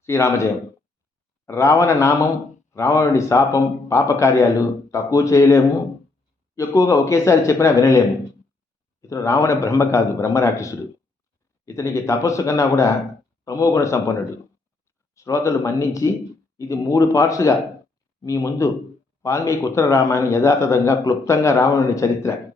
శ్రీరామజయం. రావణ నామం రావణుడి శాపం పాపకార్యాలు తక్కువ చేయలేము. ఎక్కువగా ఒకేసారి చెప్పినా వినలేము. ఇతను రావణ బ్రహ్మ కాదు బ్రహ్మరాక్షసుడు. ఇతనికి తపస్సు కన్నా కూడా తమోగుణ సంపన్నుడు. శ్రోతలు మన్నించి ఇది మూడు పార్ట్స్గా. మీ ముందు వాల్మీకి ఉత్తర రామాయణం యథాతథంగా క్లుప్తంగా రావణుని చరిత్ర.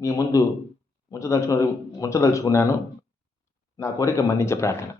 మీ ముందు ఉంచదలుచుకు ఉంచదలుచుకున్నాను నా కోరిక మన్నించే ప్రార్థన.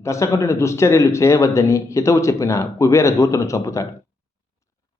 దశకంఠుని దుశ్చర్యలు చేయవద్దని హితవు చెప్పిన కుబేర దూతను చంపుతాడు.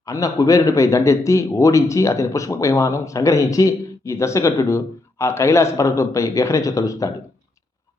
అన్న కుబేరుడిపై దండెత్తి ఓడించి అతని పుష్పక విమానం సంగ్రహించి ఈ దశకట్టుడు ఆ కైలాస పర్వతంపై విహరించతలుస్తాడు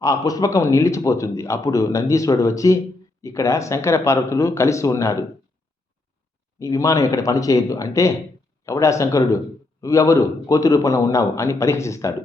ఆ పుష్పకం నిలిచిపోతుంది. అప్పుడు నందీశ్వరుడు వచ్చి ఇక్కడ శంకర పార్వతులు కలిసి ఉన్నారు. నీ విమానం ఇక్కడ పనిచేయద్దు. అంటే ఎవడా శంకరుడు? నువ్వెవరు? కోతి రూపంలో ఉన్నావు అని పరీక్షిస్తాడు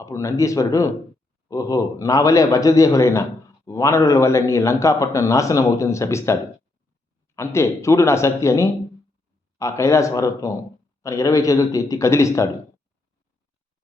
అప్పుడు నందీశ్వరుడు ఓహో నా వలే వజ్రదేహులైన వానరుల వల్ల నీ లంకాపట్నం నాశనం అవుతుందని శపిస్తాడు. అంతే చూడు నా శక్తి అని ఆ కైలాస పర్వతం తన ఇరవై చేతులతో ఎత్తి కదిలిస్తాడు.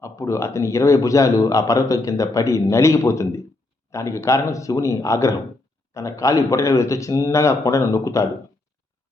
అప్పుడు అతని ఇరవై భుజాలు ఆ పర్వతం కింద పడి నలిగిపోతుంది. దానికి కారణం శివుని ఆగ్రహం. తన కాలి బొటనవేలుతో చిన్నగా కొండను నొక్కుతాడు.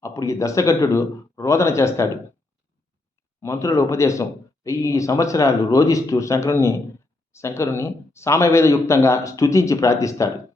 అప్పుడు ఈ దశకంఠుడు రోదన చేస్తాడు. మంత్రుల ఉపదేశం వెయ్యి సంవత్సరాలు రోధిస్తూ శంకరుని శంకరుని సామవేదయుక్తంగా స్తుతించి ప్రార్థిస్తాడు.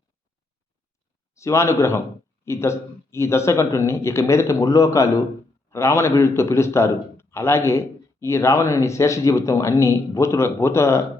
శివానుగ్రహం. ఈ దశ ఈ దశకంఠుణ్ణి ఇక మీదటి ముల్లోకాలు రావణ బిడుతో పిలుస్తారు. అలాగే ఈ రావణుని శేష జీవితం అన్ని భూతుల భూత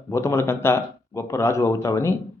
భూతములకంతా గొప్ప రాజు అవుతావని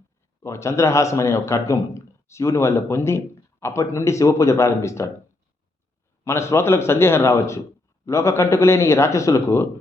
ఒక చంద్రహాసం అనే ఒక ఖడ్గం శివుని వల్ల పొంది అప్పటి నుండి శివపూజ ప్రారంభిస్తాడు. మన శ్రోతలకు సందేహం రావచ్చు. లోకకంటకులేని ఈ రాక్షసులకు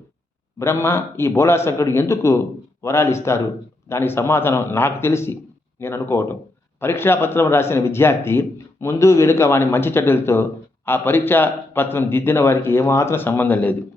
బ్రహ్మ ఈ బోళాశంకరుడు ఎందుకు వరాలు ఇస్తారు దానికి సమాధానం నాకు తెలిసి నేను అనుకోవటం. పరీక్షా పత్రం రాసిన విద్యార్థి ముందు వెనుక వాని మంచి చెడ్డలతో ఆ పరీక్షా పత్రం దిద్దిన వారికి ఏమాత్రం సంబంధం లేదు.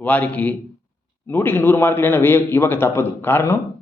వారికి నూటికి నూరు మార్కులైన వే ఇవ్వక తప్పదు. కారణం?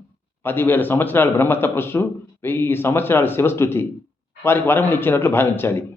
పదివేల సంవత్సరాలు బ్రహ్మ తపస్సు వెయ్యి సంవత్సరాల శివస్థుతి. వారికి వరములు ఇచ్చినట్లు భావించాలి.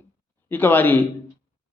ఇక వారి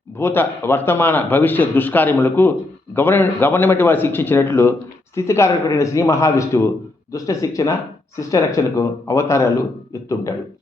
భూత వర్తమాన భవిష్యత్ దుష్కార్యములకు గవర్న గవర్నమెంట్ వారు శిక్షించినట్లు స్థితికారకుడైన శ్రీ మహావిష్ణువు దుష్ట శిక్షణ శిష్ట రక్షణకు అవతారాలు ఎత్తుంటాడు.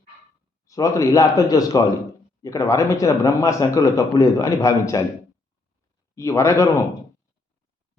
శ్రోతలు ఇలా అర్థం చేసుకోవాలి. ఇక్కడ వరమిచ్చిన బ్రహ్మ శంకరులు తప్పు లేదు అని భావించాలి. ఈ వరగర్వం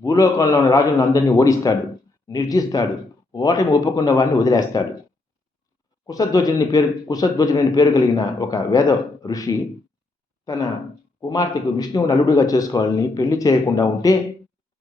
భూలోకంలోని రాజులను అందరినీ ఓడిస్తాడు నిర్జిస్తాడు ఓటమి ఒప్పుకున్న వారిని వదిలేస్తాడు. కుశధ్వజుని పేరు కుశధ్వజుని పేరు కలిగిన ఒక వేద ఋషి తన కుమార్తెకు విష్ణువు నలుడుగా చేసుకోవాలని పెళ్ళి చేయకుండా ఉంటే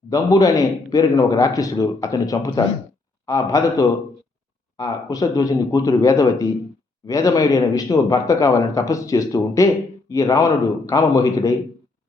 దంబుడు అనే పేరుగిన ఒక రాక్షసుడు అతన్ని చంపుతాడు. ఆ బాధతో ఆ కుశధ్వజుని కూతురు వేదవతి వేదమయుడైన విష్ణువు భర్త కావాలని తపస్సు చేస్తూ ఉంటే ఈ రావణుడు కామమోహితుడై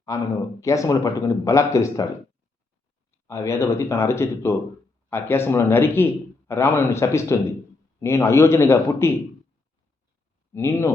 ఆమెను కేశములు పట్టుకుని బలాత్కరిస్తాడు. ఆ వేదవతి తన అరచేతితో ఆ కేశములను నరికి రావణుని శపిస్తుంది. నేను అయోజనగా పుట్టి నిన్ను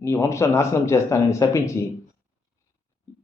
నీ వంశం నాశనం చేస్తానని శపించి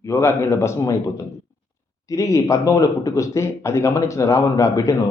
యోగాగ్నిలో భస్మం అయిపోతుంది తిరిగి పద్మములో పుట్టుకొస్తే అది గమనించిన రావణుడు ఆ బిడ్డను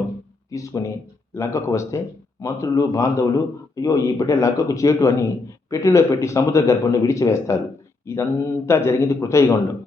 తీసుకుని లంకకు వస్తే మంత్రులు బాంధవులు అయ్యో ఈ బిడ్డ లంకకు చేటు అని పెట్టెలో పెట్టి సముద్ర గర్భంలో విడిచివేస్తారు. ఇదంతా జరిగింది కృతయుగంలో.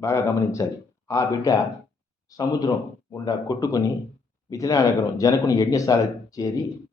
బాగా గమనించాలి. ఆ బిడ్డ సముద్రం గుండా కొట్టుకుని మిథిలానగరం జనకుని యజ్ఞశాల చేరి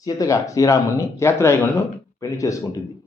సీతగా శ్రీరాముని క్షేత్రాయుగంలో పెళ్ళి చేసుకుంటుంది.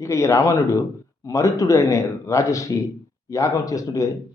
ఇక ఈ రావణుడు మరుత్తుడు అనే రాజశ్రీ యాగం చేస్తుంటే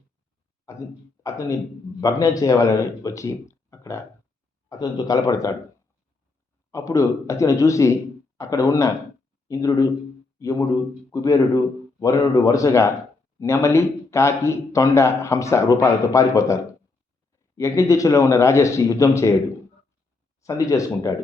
అతని అతన్ని భగ్నం చేయవాలని వచ్చి అక్కడ అతనితో తలపడతాడు. అప్పుడు అతను చూసి అక్కడ ఉన్న ఇంద్రుడు యముడు కుబేరుడు వరుణుడు వరుసగా నెమలి కాకి తొండ హంస రూపాలతో పారిపోతారు. దిశలో ఉన్న రాజర్షి యుద్ధం చేయడు సంధి చేసుకుంటాడు.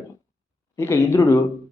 ఇక ఇంద్రుడు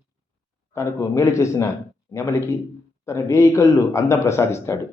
తనకు మేలు చేసిన నెమలికి తన వేయి కళ్ళు అందం ప్రసాదిస్తాడు.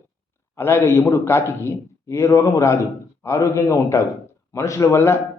అలాగే యముడు కాకికి ఏ రోగము రాదు ఆరోగ్యంగా ఉంటావు. మనుషుల వల్ల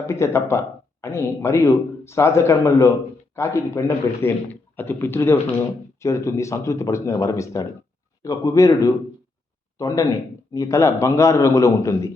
చంపితే తప్ప అని మరియు శ్రాద్ధ కర్మల్లో కాకికి పెండం పెడితే అతి పితృదేవతను చేరుతుంది సంతృప్తి పరుస్తుందని వరమిస్తాడు. ఇక కుబేరుడు తొండని నీ తల బంగారు రంగులో ఉంటుంది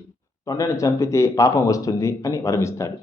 తొండని చంపితే పాపం వస్తుంది అని వరమిస్తాడు.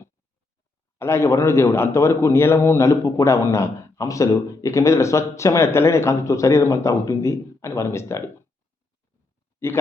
అలాగే వరుణదేవుడు అంతవరకు నీలము నలుపు కూడా ఉన్న అంశలు ఇక మీద స్వచ్ఛమైన తెల్లని కాంతితో శరీరం అంతా ఉంటుంది అని వరమిస్తాడు. ఇక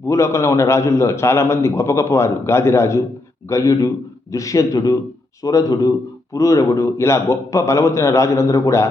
భూలోకంలో ఉన్న రాజుల్లో చాలామంది గొప్ప గొప్పవారు గాదిరాజు గయుడు దుష్యంతుడు సురధుడు పురూరవుడు ఇలా గొప్ప బలవంతమైన రాజులందరూ కూడా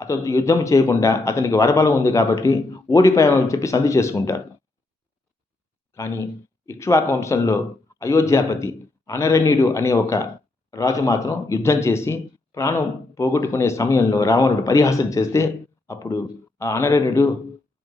అతనితో యుద్ధం చేయకుండా అతనికి వరబలం ఉంది కాబట్టి ఓడిపోయామని చెప్పి సంధి చేసుకుంటారు. కానీ ఇక్ష్వాక వంశంలో అయోధ్యాపతి అనరణ్యుడు అనే ఒక రాజు మాత్రం యుద్ధం చేసి ప్రాణం పోగొట్టుకునే సమయంలో రావణుడు పరిహాసం చేస్తే అప్పుడు ఆ అనరణ్యుడు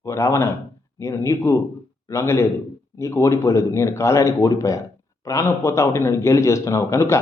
ఓ రావణ నేను నీకు లొంగలేదు నీకు ఓడిపోలేదు నేను కాలానికి ఓడిపోయా ప్రాణం పోతా ఉంటే నన్ను గేలి చేస్తున్నావు. కనుక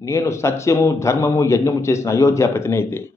నేను సత్యము ధర్మము యజ్ఞము చేసిన అయోధ్యాపతిని అయితే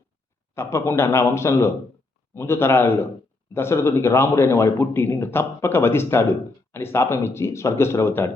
తప్పకుండా నా వంశంలో ముందు తరాలలో దశరథునికి రాముడు అనేవాడు పుట్టి నిన్ను తప్పక వధిస్తాడు అని శాపం ఇచ్చి స్వర్గస్థుడవుతాడు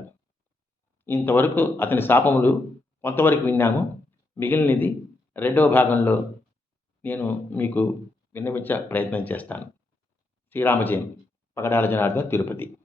ఇంతవరకు అతని శాపములు కొంతవరకు విన్నాము. మిగిలినది రెండవ భాగంలో నేను మీకు విన్నవించే ప్రయత్నం చేస్తాను. శ్రీరామజయం పగడాల జనార్దన్ తిరుపతి.